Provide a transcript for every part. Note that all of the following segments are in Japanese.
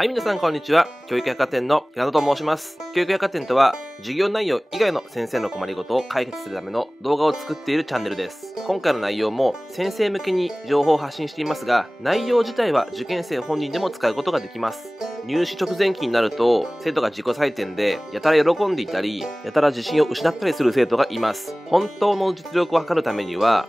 はい、皆さんこんにちは。教育百貨店の平野と申します。教育百貨店とは、授業内容以外の先生の困りごとを解決するための動画を作っているチャンネルです。今回の内容も先生向けに情報を発信していますが、内容自体は受験生本人でも使うことができます。入試直前期になると、生徒が自己採点でやたら喜んでいたり、やたら自信を失ったりする生徒がいます。本当の実力を測るためには、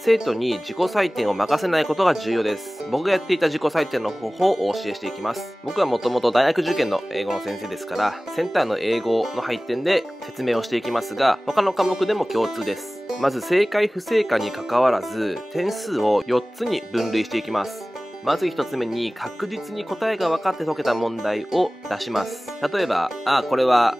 生徒に自己採点を任せないことが重要です。僕がやっていた自己採点の方法をお教えしていきます。僕はともと大学受験の英語の先生ですから、センターの英語の配点で説明をしていきますが、他の科目でも共通です。まず正解不正解に関わらず、点数を4つに分類していきます。まず1つ目に確実に答えが分かって解けた問題を出します。例えば、ああ、これは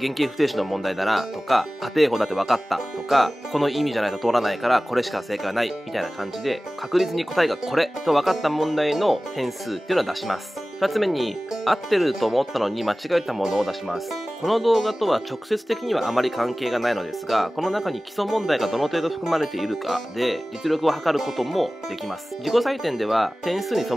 原型不定詞の問題だなとか、仮定法だって分かったとか、この意味じゃないと通らないからこれしか正解はないみたいな感じで、確実に答えがこれと分かった問題の点数っていうのを出します。2つ目に、合ってると思ったのに間違えたものを出します。この動画とは直接的にはあまり関係がないのですが、この中に基礎問題がどの程度含まれているかで実力を測ることもできます。自己採点では点数にそ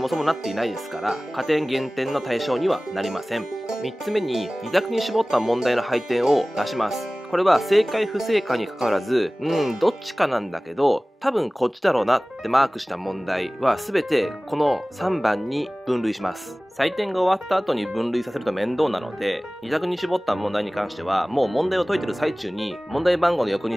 もそもなっていないですから、加点減点の対象にはなりません。3つ目に2択に絞った問題の配点を出します。これは正解不正解にかかわらず、うん、どっちかなんだけど、多分こっちだろうなってマークした問題は全てこの3番に分類します。採点が終わった後に分類させると面倒なので、2択に絞った問題に関しては、もう問題を解いてる最中に問題番号の横に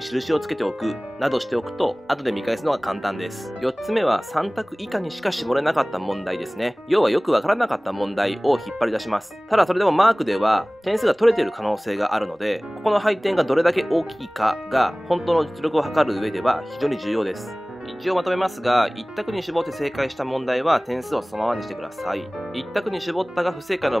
印をつけておくなどしておくと、後で見返すのが簡単です。4つ目は3択以下にしか絞れなかった問題ですね。要はよくわからなかった問題を引っ張り出します。ただそれでもマークでは点数が取れてる可能性があるので、ここの配点がどれだけ大きいかが本当の実力を測る上では非常に重要です。です。一応まとめますが、一択に絞って正解した問題は点数をそのままにしてください。一択に絞ったが不正解の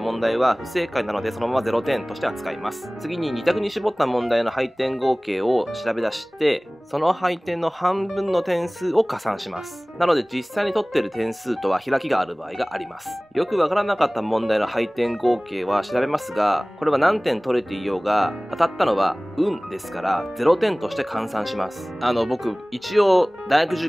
問題は不正解なのでそのまま0点として扱います。次に二択に絞った問題の配点合計を調べ出して、その配点の半分の点数を加算します。なので実際に取っている点数とは開きがある場合があります。よくわからなかった問題の配点合計は調べますが、これは何点取れていようが、当たったのは運ですから0点として換算します。あの僕、一応大学受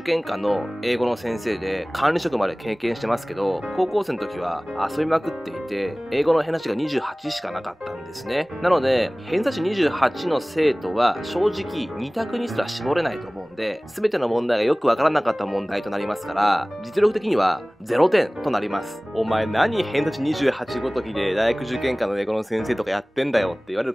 験科の英語の先生で管理職まで経験してますけど、高校生の時は遊びまくってて、英語の偏差値が28しかなかったんですね。なので、偏差値28の生徒は正直2択にすら絞れないと思うんで、全ての問題がよくわからなかった問題となりますから、実力的には0点となります。お前何偏差値28ごときで大学受験科の英語の先生とかやってんだよって言われる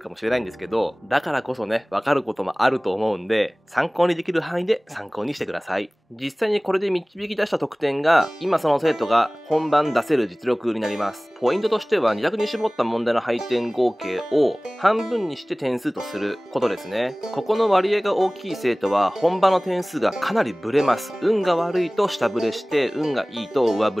かもしれないんですけど、だからこそね、わかることもあると思うんで、参考にできる範囲で参考にしてください。実際にこれで導き出した得点が、今その生徒が本番出せる実力になります。ポイントとしては、2択に絞った問題の配点合計を半分にして点数とすることですね。ここの割合が大きい生徒は、本番の点数がかなりブレます。運が悪いと下振れして、運がいいと上振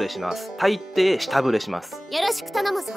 れします。大抵下振れします。よろしく頼むぞ。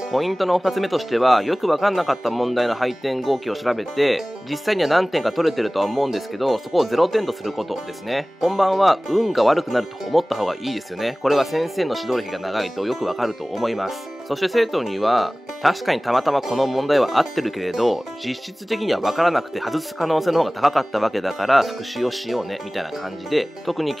ポイントの2つ目としては、よく分かんなかった問題の配点合計を調べて、実際には何点か取れてるとは思うんですけど、そこを0点とすることですね。本番は運が悪くなると思った方がいいですよね。これは先生の指導歴が長いとよくわかると思います。そして生徒には、確かにたまたまこの問題は合ってるけれど、実質的には分からなくて外す可能性の方が高かったわけだから復習をしようね、みたいな感じで、特に基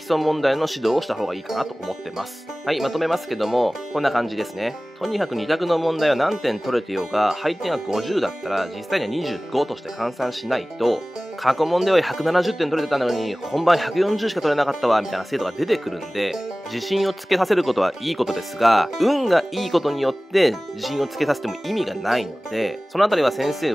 礎問題の指導をした方がいいかなと思ってます。はい、まとめますけども、こんな感じですね。とにかく2択の問題は何点取れてようが、配点が50だったら実際には25として換算しないと、過去問では170点取れてたのに、本番140しか取れなかったわ、みたいな生徒が出てくるんで、自信をつけさせることはいいことですが、運がいいことによって自信をつけさせても意味がないので、そのあたりは先生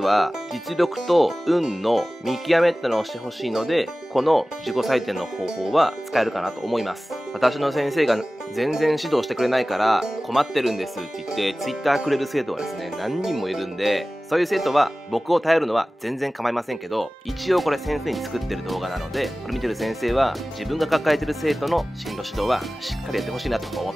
は実力と運の見極めってのをしてほしいので、この自己採点の方法は使えるかなと思います。私の先生が全然指導してくれないから困ってるんですって言って Twitter くれる生徒はですね、何人もいるんで、そういう生徒は僕を頼るのは全然構いませんけど、一応これ先生に作ってる動画なので、これ見てる先生は自分が抱えてる生徒の進路指導はしっかりやってほしいなと思っ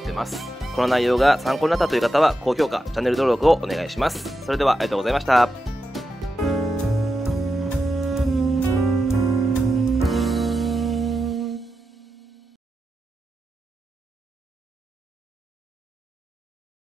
てます。この内容が参考になったという方は高評価、チャンネル登録をお願いします。それではありがとうございました。